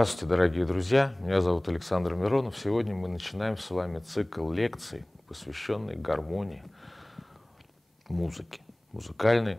Здравствуйте, дорогие друзья. Меня зовут Александр Миронов. Сегодня мы начинаем с вами цикл лекций, посвященный гармонии музыки, музыкальной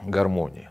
гармонии.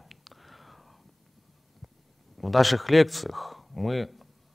В наших лекциях мы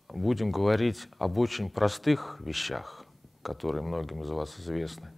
будем говорить об очень простых вещах, которые многим из вас известны,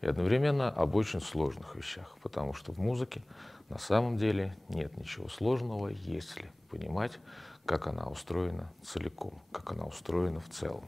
и одновременно об очень сложных вещах, потому что в музыке на самом деле нет ничего сложного, если понимать, как она устроена целиком, как она устроена в целом.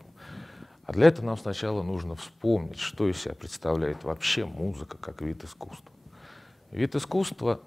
А для этого нам сначала нужно вспомнить, что из себя представляет вообще музыка как вид искусства. Вид искусства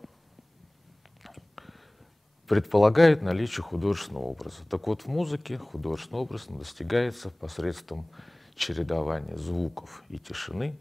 предполагает наличие художественного образа. Так вот, в музыке художественный образ достигается посредством чередования звуков и тишины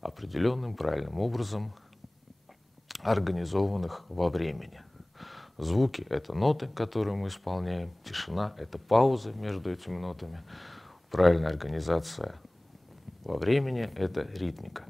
определенным правильным образом, организованных во времени. Звуки — это ноты, которые мы исполняем, тишина — это паузы между этими нотами, правильная организация во времени — это ритмика.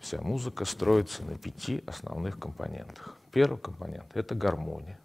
Вся музыка строится на пяти основных компонентах. Первый компонент — это гармония,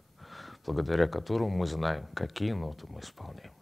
благодаря которому мы знаем, какие ноты мы исполняем.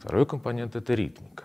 Второй компонент — это ритмика.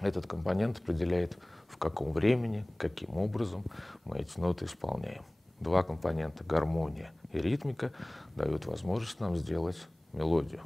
Этот компонент определяет, в каком времени, каким образом мы эти ноты исполняем. Два компонента — гармония и ритмика — дают возможность нам сделать мелодию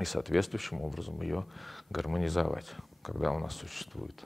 и соответствующим образом ее гармонизовать. Когда у нас существует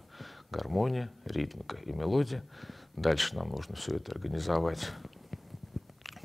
гармония, ритмика и мелодия, дальше нам нужно все это организовать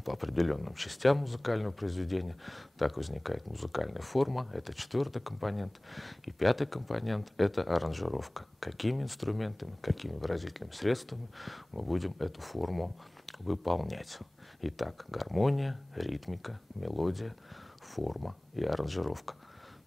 по определенным частям музыкального произведения. Так возникает музыкальная форма, это четвертый компонент. И пятый компонент — это аранжировка. Какими инструментами, какими выразительными средствами мы будем эту форму выполнять. Итак, гармония, ритмика, мелодия, форма и аранжировка.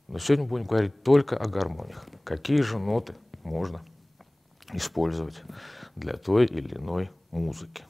Но сегодня будем говорить только о гармониях. Какие же ноты можно использовать для той или иной музыки?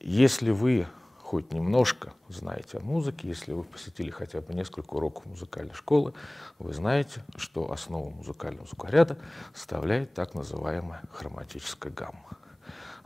Если вы хоть немножко знаете о музыке, если вы посетили хотя бы несколько уроков музыкальной школы, вы знаете, что основу музыкального звукоряда составляет так называемая хроматическая гамма.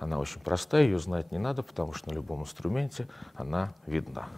Она очень простая, ее знать не надо, потому что на любом инструменте она видна.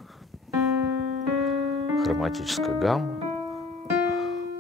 Хроматическая гамма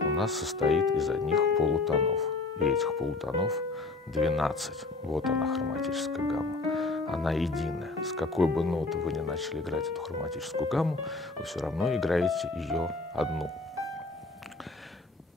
у нас состоит из одних полутонов. И этих полутонов 12. Вот она, хроматическая гамма. Она единая. С какой бы ноты вы ни начали играть эту хроматическую гамму, вы все равно играете ее одну.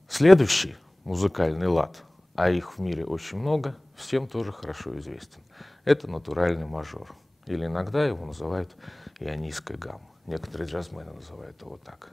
Следующий музыкальный лад, а их в мире очень много, всем тоже хорошо известен. Это натуральный мажор. Или иногда его называют ионийская гамма. Некоторые джазмены называют его так.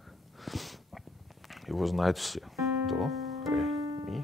Его знают все. До, ре, ми,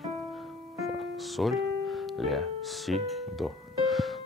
фа, соль, ля, си, до.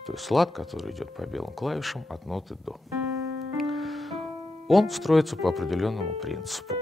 То есть лад, который идет по белым клавишам от ноты до. Он строится по определенному принципу.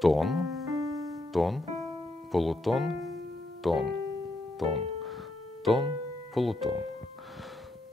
Тон, тон, полутон, тон, тон, тон, полутон.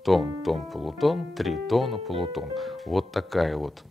Тон, тон, полутон, три тона, полутон. Вот такая вот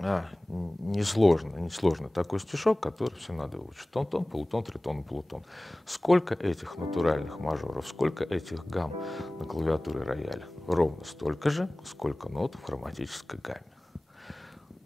а, несложно, несложно такой стишок, который все надо выучить. Тон, тон, полутон, тритон, полутон. Сколько этих натуральных мажоров, сколько этих гамм на клавиатуре рояля? Ровно столько же, сколько нот в хроматической гамме.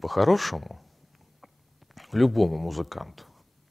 По-хорошему, любому музыканту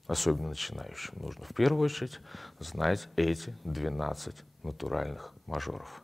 особенно начинающим, нужно в первую очередь знать эти 12 натуральных мажоров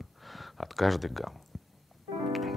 от каждой гаммы.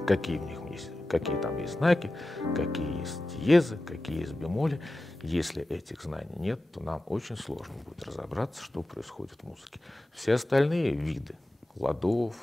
Какие в них есть, какие там есть знаки, какие есть диезы, какие есть бемоли. Если этих знаний нет, то нам очень сложно будет разобраться, что происходит в музыке. Все остальные виды ладов,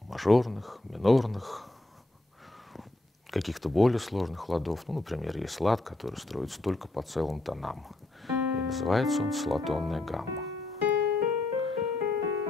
мажорных, минорных, каких-то более сложных ладов. Ну, например, есть лад, который строится только по целым тонам. И называется он слотонная гамма.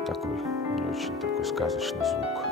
Такой не очень такой сказочный звук.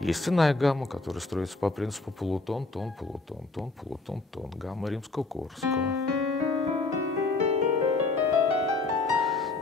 Есть иная гамма, которая строится по принципу полутон, тон, полутон, тон, полутон, тон. Гамма римского-корского.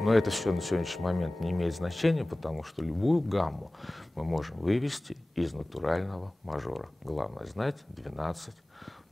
Но это все на сегодняшний момент не имеет значения, потому что любую гамму мы можем вывести из натурального мажора. Главное знать 12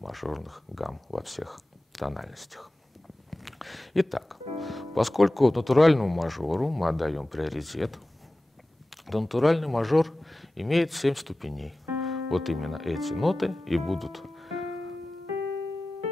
мажорных гамм во всех тональностях. Итак, поскольку натуральному мажору мы отдаем приоритет, то натуральный мажор имеет 7 ступеней. вот именно эти ноты и будут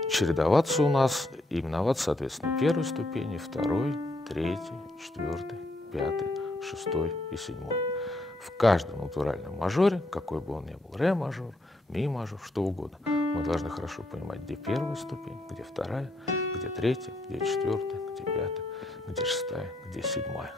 чередоваться у нас, именоваться, соответственно, первой ступени, второй, третий, четвертый, пятый, шестой и седьмой. В каждом натуральном мажоре, какой бы он ни был, ре мажор, ми мажор, что угодно, мы должны хорошо понимать, где первая ступень, где вторая, где третья, где четвертая, где пятая, где шестая, где седьмая.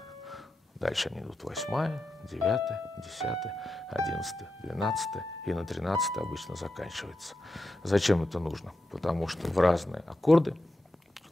Дальше они идут восьмая, девятая, десятая, одиннадцатая, двенадцатая и на тринадцатая обычно заканчивается. Зачем это нужно? Потому что в разные аккорды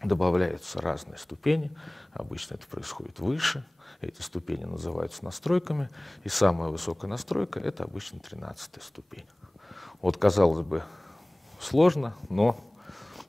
добавляются разные ступени. Обычно это происходит выше. Эти ступени называются настройками. И самая высокая настройка — это обычно тринадцатая ступень. Вот, казалось бы, сложно, но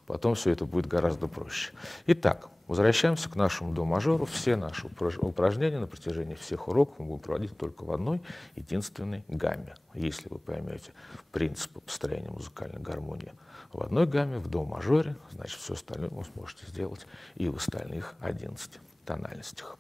потом все это будет гораздо проще. Итак, Возвращаемся к нашему до мажору. Все наши упражнения на протяжении всех уроков мы будем проводить только в одной единственной гамме. Если вы поймете принципы построения музыкальной гармонии в одной гамме, в до мажоре, значит все остальное вы сможете сделать и в остальных 11 тональностях.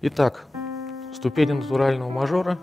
Итак, ступени натурального мажора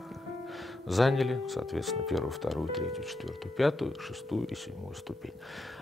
заняли, соответственно, первую, вторую, третью, четвертую, пятую, шестую и седьмую ступень.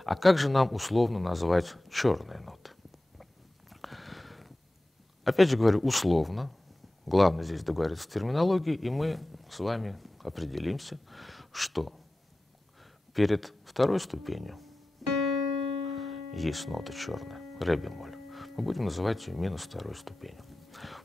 А как же нам условно назвать черные ноты? Опять же говорю, условно. Главное здесь договориться с терминологией, и мы с вами определимся, что перед второй ступенью есть нота черная, ре бемоль. Мы будем называть ее минус второй ступенью.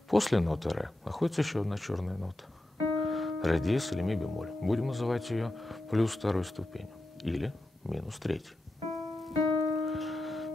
После ноты ре находится еще одна черная нота. Ре диез или ми бемоль. Будем называть ее плюс второй ступенью или минус третьей.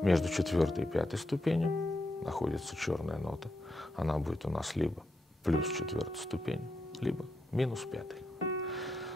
Между четвертой и пятой ступенью находится черная нота, она будет у нас либо плюс четвертой ступень, либо минус пятой.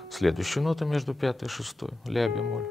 Следующая нота между пятой и шестой, ля бемоль,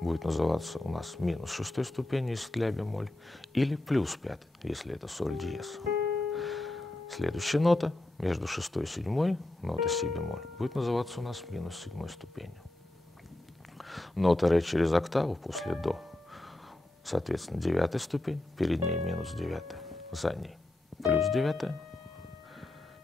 будет называться у нас минус шестой ступени, если ля бемоль, или плюс пятой, если это соль диез. Следующая нота между шестой и седьмой, нота си бемоль, будет называться у нас минус седьмой ступенью. Нота ре через октаву после до Соответственно, девятая ступень, перед ней минус девятая, за ней плюс девятая,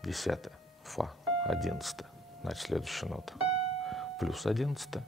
десятая, фа, одиннадцатая, значит, следующая нота, плюс одиннадцатая,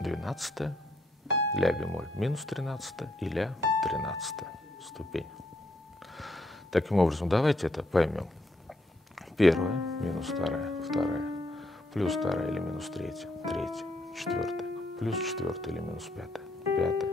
двенадцатая, ля бемоль, минус тринадцатая и ля тринадцатая ступень. Таким образом, давайте это поймем. Первая, минус вторая, вторая, плюс вторая или минус третья, третья, четвертая, плюс четвертая или минус пятая, пятая,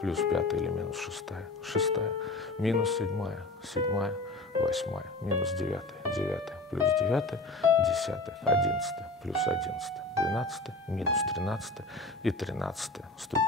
плюс пятая или минус шестая, шестая, минус седьмая, седьмая, восьмая, минус девятая, девятая, плюс девятая, десятая, одиннадцатая, плюс одиннадцатая, двенадцатая, минус тринадцатая. И тринадцатая ступень.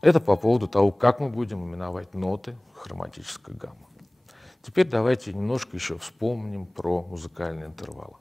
Это по поводу того, как мы будем именовать ноты хроматической гаммы. Теперь давайте немножко еще вспомним про музыкальные интервалы.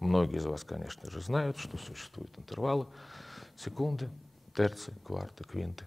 Многие из вас, конечно же, знают, что существуют интервалы секунды, терции, кварты, квинты,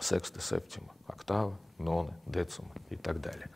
сексты, септимы, октавы, ноны, децимы и так далее.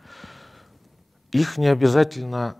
Их не обязательно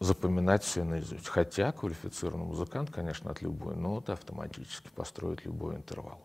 запоминать все наизусть, хотя квалифицированный музыкант, конечно, от любой ноты автоматически построит любой интервал.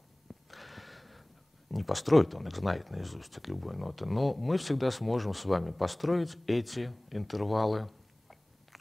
Не построит, он их знает наизусть от любой ноты, но мы всегда сможем с вами построить эти интервалы,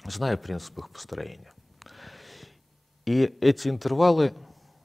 зная принцип их построения. И эти интервалы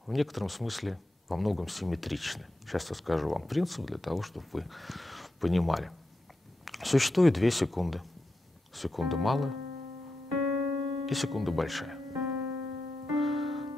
в некотором смысле во многом симметричны. Сейчас я скажу вам принцип для того, чтобы вы понимали. Существует две секунды. Секунда малая и секунда большая.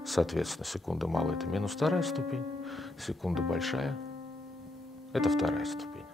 Соответственно, секунда малая — это минус вторая ступень, секунда большая — это вторая ступень.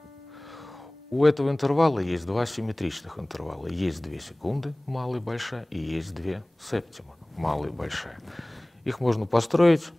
У этого интервала есть два симметричных интервала. Есть две секунды, малая и большая, и есть две септима, малая и большая. Их можно построить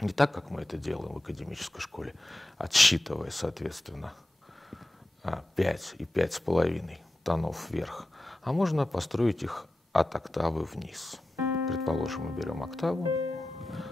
не так, как мы это делаем в академической школе, отсчитывая, соответственно, 5 и 5,5 тонов вверх, а можно построить их от октавы вниз. Предположим, мы берем октаву,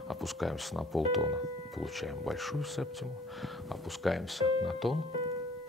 опускаемся на полтона, получаем большую септиму, опускаемся на тон,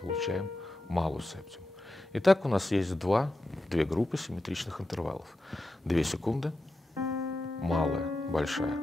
получаем малую септиму. Итак, у нас есть два, две группы симметричных интервалов. Две секунды, малая, большая,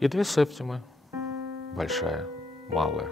и две септимы, большая, малая,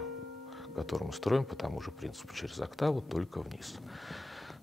которую мы строим по тому же принципу через октаву, только вниз.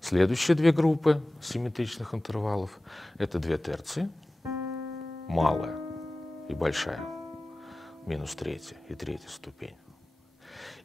Следующие две группы симметричных интервалов — это две терции, малая и большая, минус третья и третья ступень,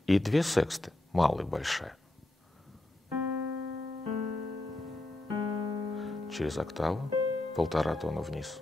и две сексты, малая и большая. Через октаву полтора тона вниз,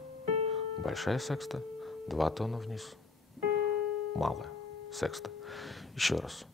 большая секста, два тона вниз, малая секста. Еще раз.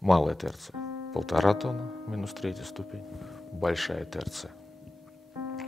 Малая терция полтора тона, минус третья ступень. Большая терция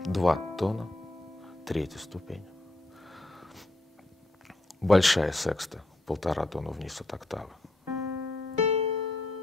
два тона, третья ступень. Большая секста полтора тона вниз от октавы,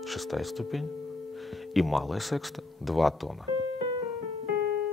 шестая ступень. И малая секста два тона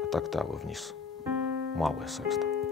от октавы вниз, малая секста.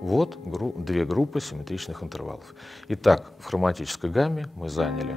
Вот гру две группы симметричных интервалов. Итак, в хроматической гамме мы заняли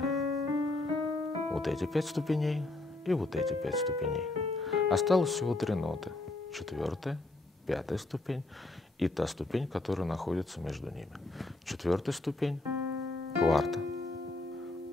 вот эти пять ступеней и вот эти пять ступеней. Осталось всего три ноты. Четвертая, пятая ступень и та ступень, которая находится между ними. Четвертая ступень — кварта.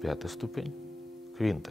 Пятая ступень — квинта.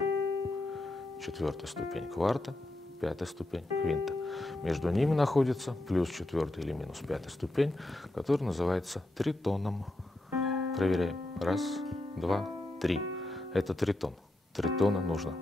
Четвертая ступень — кварта. Пятая ступень — квинта. Между ними находится плюс четвертая или минус пятая ступень, которая называется тритоном. Проверяем. Раз, два, три. Это тритон. Тритона нужно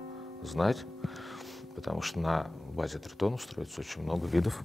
знать, потому что на базе тритона строится очень много видов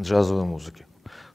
джазовой музыки.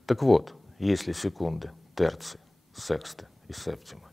Так вот, если секунды, терции, сексты и септимы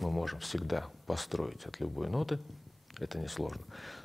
мы можем всегда построить от любой ноты, это несложно,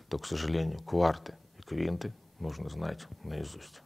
то, к сожалению, кварты квинты нужно знать наизусть.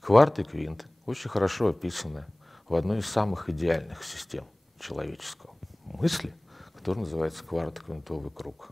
Кварты и квинты очень хорошо описаны в одной из самых идеальных систем человеческого мысли – который называется квартоквинтовый круг.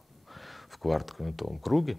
В квартоквинтовом круге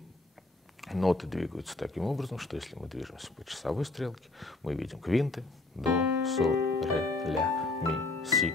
ноты двигаются таким образом, что если мы движемся по часовой стрелке, мы видим квинты, до, соль, ре, ля, ми, си.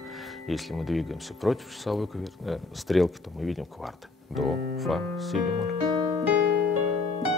Если мы двигаемся против часовой э, стрелки, то мы видим кварты. До, фа, си бемоль.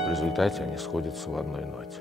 В результате они сходятся в одной ноте.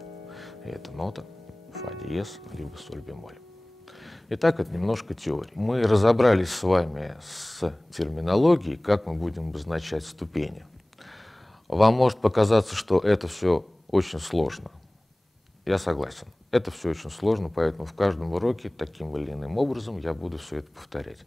И это нота фа диез, либо соль бемоль. Итак, это немножко теории. Мы разобрались с вами с терминологией, как мы будем обозначать ступени. Вам может показаться, что это все очень сложно. Я согласен. Это все очень сложно, поэтому в каждом уроке таким или иным образом я буду все это повторять.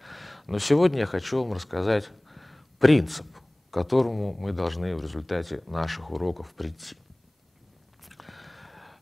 Но сегодня я хочу вам рассказать принцип, которому мы должны в результате наших уроков прийти.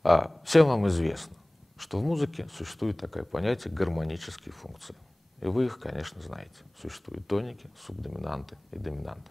А, всем вам известно, что в музыке существует такое понятие гармонические функции. И вы их, конечно, знаете. Существуют тоники, субдоминанты и доминанты.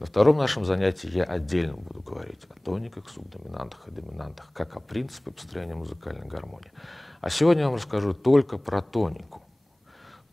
На втором нашем занятии я отдельно буду говорить о тониках, субдоминантах и доминантах, как о принципе построения музыкальной гармонии. А сегодня я вам расскажу только про тонику.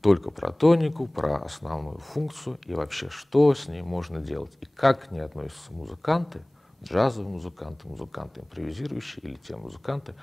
Только про тонику, про основную функцию и вообще, что с ней можно делать и как к ней относятся музыканты джазовые музыканты, музыканты импровизирующие или те музыканты,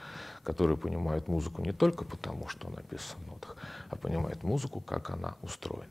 которые понимают музыку не только потому, что написано в нотах, а понимают музыку, как она устроена.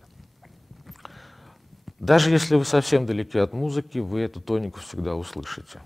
Даже если вы совсем далеки от музыки, вы эту тонику всегда услышите.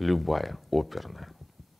Любая оперная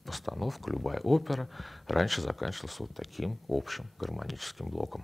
постановка, любая опера раньше заканчивалась вот таким общим гармоническим блоком.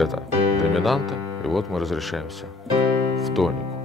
Это доминанта, и вот мы разрешаемся в тонику.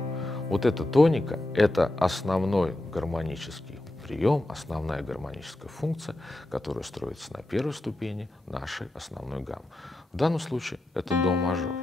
Вот эта тоника — это основной гармонический прием, основная гармоническая функция, которая строится на первой ступени нашей основной гаммы. В данном случае это до мажор.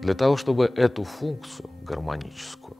Для того, чтобы эту функцию гармоническую,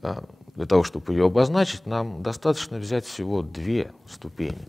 а, для того, чтобы ее обозначить, нам достаточно взять всего две ступени.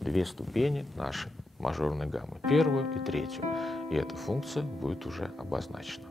Две ступени нашей мажорной гаммы, первую и третью. И эта функция будет уже обозначена.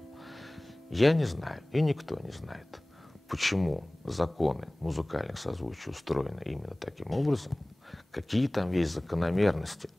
Я не знаю, и никто не знает, почему законы музыкальных созвучий устроены именно таким образом, какие там есть закономерности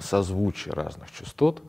созвучия разных частот.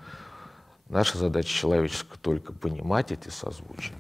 Наша задача человеческая только понимать эти созвучия,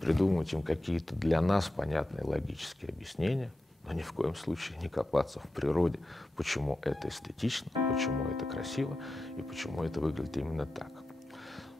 придумывать им какие-то для нас понятные логические объяснения, но ни в коем случае не копаться в природе, почему это эстетично, почему это красиво и почему это выглядит именно так.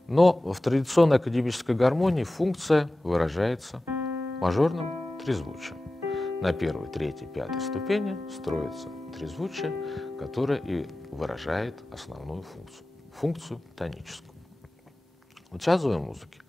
Но в традиционной академической гармонии функция выражается мажорным трезвучием. На первой, третьей, пятой ступени строится трезвучие, которое и выражает основную функцию, функцию тоническую. В джазовой музыке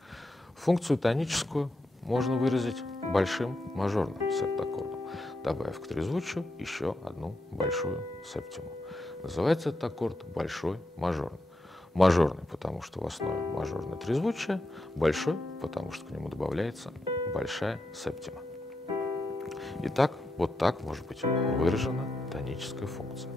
Функцию тоническую можно выразить большим мажорным септаккордом, добавив к трезвучию еще одну большую септиму. Называется этот аккорд большой мажорный. Мажорный, потому что в основе мажорное трезвучие, большой, потому что к нему добавляется большая септима. Итак, вот так может быть выражена тоническая функция.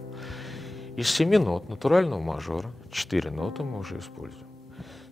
Из семи нот натурального мажора четыре ноты мы уже используем.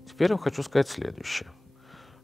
Теперь я хочу сказать следующее,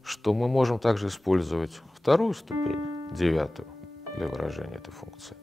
что мы можем также использовать вторую ступень, девятую, для выражения этой функции,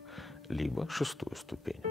либо шестую ступень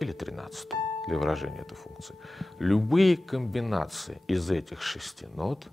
или тринадцатую для выражения этой функции. Любые комбинации из этих шести нот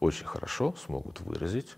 очень хорошо смогут выразить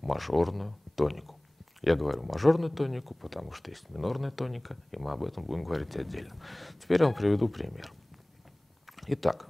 мажорную тонику. Я говорю мажорную тонику, потому что есть минорная тоника, и мы об этом будем говорить отдельно. Теперь я вам приведу пример. Итак,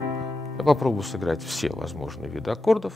я попробую сыграть все возможные виды аккордов.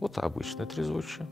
Вот обычное трезвучие.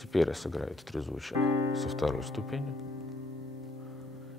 Теперь я сыграю это трезвучие со второй ступенью.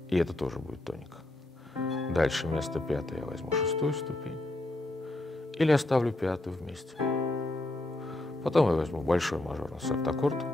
И это тоже будет тоника. Дальше вместо пятой я возьму шестую ступень. Или оставлю пятую вместе. Потом я возьму большой мажорный септаккорд.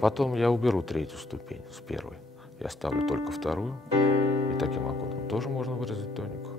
Потом я уберу третью ступень с первой. Я оставлю только вторую. И таким аккордом тоже можно выразить тонику.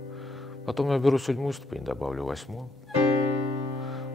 Потом я беру седьмую ступень, добавлю восьмую.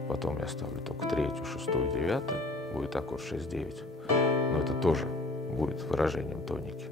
Потом я оставлю только третью, шестую, девятую. Будет аккорд 6-9. Но это тоже будет выражением тоники.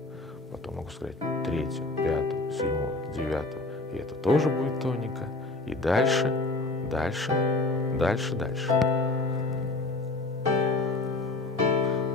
Потом могу сказать третью, пятую, седьмую, девятую. И это тоже будет тоника. И дальше, дальше, дальше, дальше.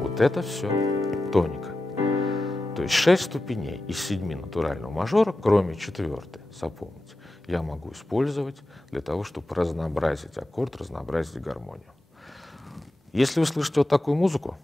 Вот это все тоника. То есть шесть ступеней из седьми натурального мажора, кроме четвертой, запомните, я могу использовать для того, чтобы разнообразить аккорд, разнообразить гармонию. Если вы слышите вот такую музыку,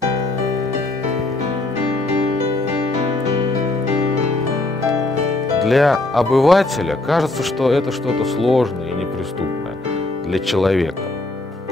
Для обывателя кажется, что это что-то сложное и неприступное. Для человека,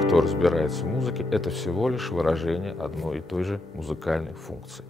кто разбирается в музыке, это всего лишь выражение одной и той же музыкальной функции.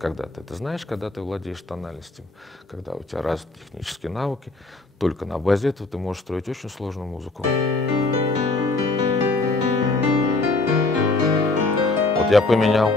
Когда ты это знаешь, когда ты владеешь тональностями, когда у тебя развиты технические навыки, только на базе этого ты можешь строить очень сложную музыку. Вот я поменял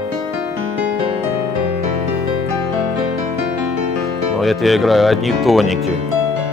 это я играю одни тоники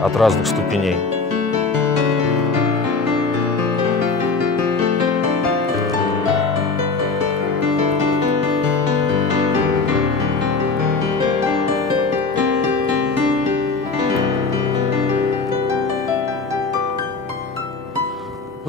от разных ступеней.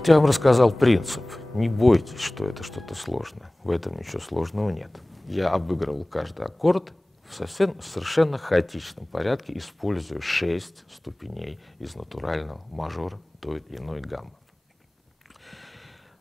Вот я вам рассказал принцип. Не бойтесь, что это что-то сложное. В этом ничего сложного нет. Я обыгрывал каждый аккорд в совсем, совершенно хаотичном порядке использую шесть ступеней из натурального мажора той иной гаммы.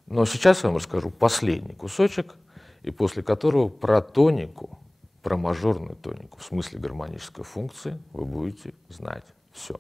Но сейчас я вам расскажу последний кусочек, и после которого про тонику, про мажорную тонику, в смысле гармонической функции, вы будете знать все.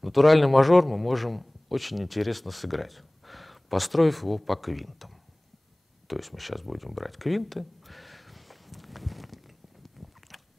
Натуральный мажор мы можем очень интересно сыграть, построив его по квинтам. То есть мы сейчас будем брать квинты,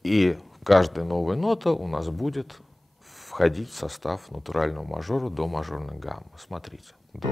и каждая новая нота у нас будет входить в состав натурального мажора до мажорной гаммы. Смотрите. До,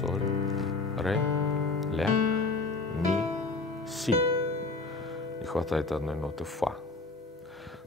соль, ре, ля, ми, си. Не хватает одной ноты фа.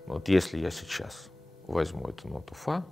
Вот если я сейчас возьму эту ноту фа,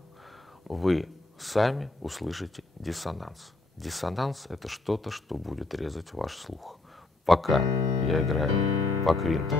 вы сами услышите диссонанс. Диссонанс — это что-то, что будет резать ваш слух. Пока я играю по квинтам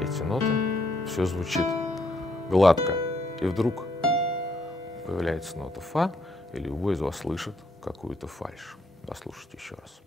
эти ноты, все звучит гладко. И вдруг появляется нота фа, или любой из вас слышит какую-то фальш. Послушайте еще раз.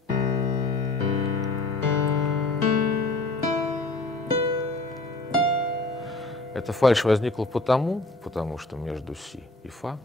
Эта фальш возникла потому, потому что между си и фа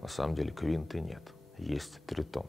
на самом деле квинты нет. Есть тритон.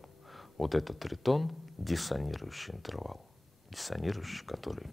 Вот этот тритон — диссонирующий интервал. Диссонирующий, который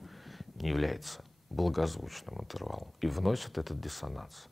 не является благозвучным интервалом и вносит этот диссонанс.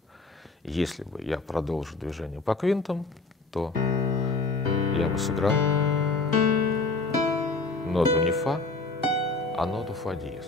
Если бы я продолжил движение по квинтам, то я бы сыграл ноту не фа, а ноту фа диез.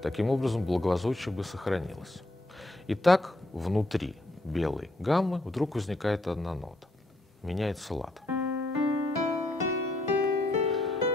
Таким образом, благозвучие бы сохранилось. И так внутри белой гаммы вдруг возникает одна нота. меняется лад.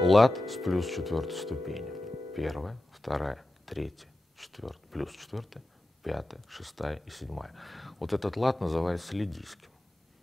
Лад с плюс четвертой ступени. Первая, вторая, третья, четвертая, плюс четвертая, пятая, шестая и седьмая. Вот этот лад называется лидийским.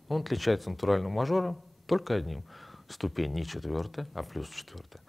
Он отличается натуральным мажором только одним. Ступень не четвертая, а плюс четвертая.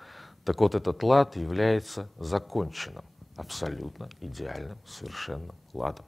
Так вот, этот лад является законченным, абсолютно идеальным, совершенным ладом.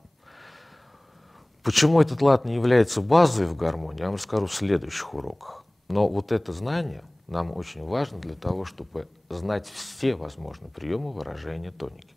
Почему этот лад не является базой в гармонии, я вам расскажу в следующих уроках. Но вот это знание нам очень важно для того, чтобы знать все возможные приемы выражения тоники.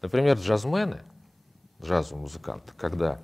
Например, джазмены, джазовые музыканты, когда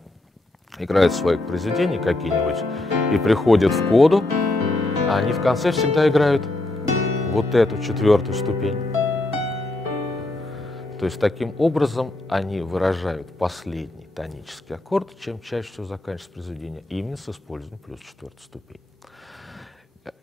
играют свои произведения какие-нибудь и приходят в коду, они в конце всегда играют вот эту четвертую ступень. То есть таким образом они выражают последний тонический аккорд, чем чаще всего заканчивается произведение, именно с использованием плюс четвертой ступени.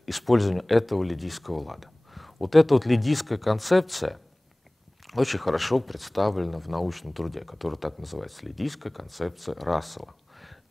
Использованием этого лидийского лада. Вот эта вот лидийская концепция очень хорошо представлена в научном труде, который так называется «Лидийская концепция Рассела».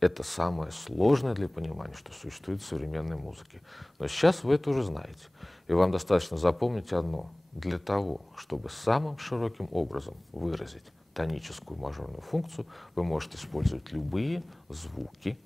Это самое сложное для понимания, что существует в современной музыке. Но сейчас вы это уже знаете. И вам достаточно запомнить одно. Для того, чтобы самым широким образом выразить тоническую мажорную функцию, вы можете использовать любые звуки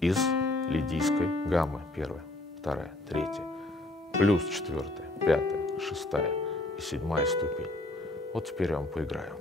из лидийской гаммы. Первая, вторая, третья, плюс четвертая, пятая, шестая и седьмая ступень. Вот теперь я вам поиграю.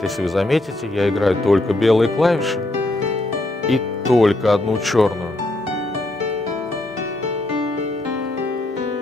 Если вы заметите, я играю только белые клавиши только одну черную.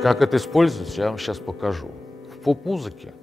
Как это используется, я вам сейчас покажу. В поп-музыке,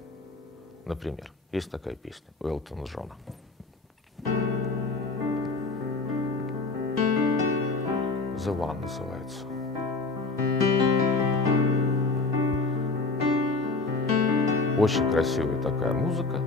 например, есть такая песня у Элтона Джона. The One называется. Очень красивая такая музыка.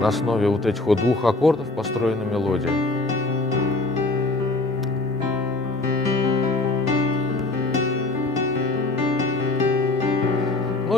На основе вот этих вот двух аккордов построена мелодия.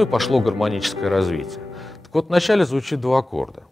И пошло гармоническое развитие. Так вот, вначале звучит два аккорда.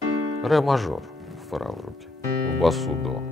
Ре мажор в правой руке, в басу до.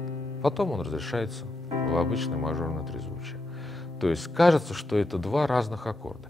Потом он разрешается в обычное мажорное трезвучие. То есть кажется, что это два разных аккорда.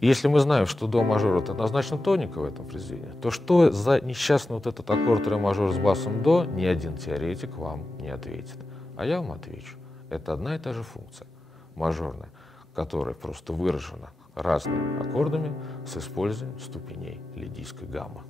Если мы знаем, что до мажор это однозначно тоника в этом произведении, то что за несчастный вот этот аккорд ре мажор с басом до, ни один теоретик вам не ответит. А я вам отвечу. Это одна и та же функция мажорная, которая просто выражена разными аккордами с использованием ступеней лидийской гаммы.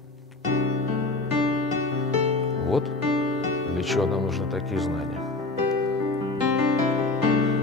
Вот для чего нам нужны такие знания.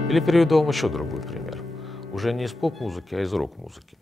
Или переведу вам еще другой пример. Уже не из поп-музыки, а из рок-музыки.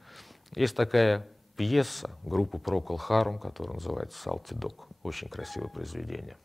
Есть такая пьеса группы Procol Harum, которая называется «Salty Dog». Очень красивое произведение.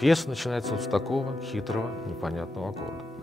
Пьеса начинается вот с такого хитрого, непонятного аккорда.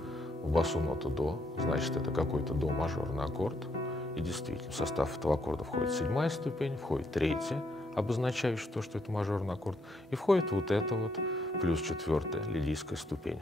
Басу нота до, значит, это какой-то до мажорный аккорд. И действительно, в состав этого аккорда входит седьмая ступень, входит третья, обозначающая то, что это мажорный аккорд, и входит вот это вот плюс четвертая лидийская ступень.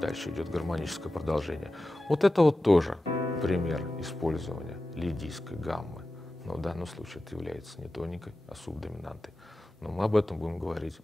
дальше идет гармоническое продолжение. Вот это вот тоже пример использования лидийской гаммы. Но в данном случае это является не тоникой, а субдоминантой. Но мы об этом будем говорить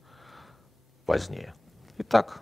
позднее. Итак,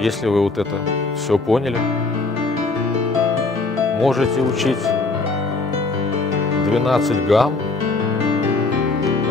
если вы вот это все поняли, можете учить 12 гамм,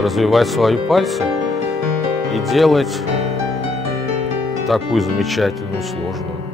развивать свои пальцы и делать такую замечательную, сложную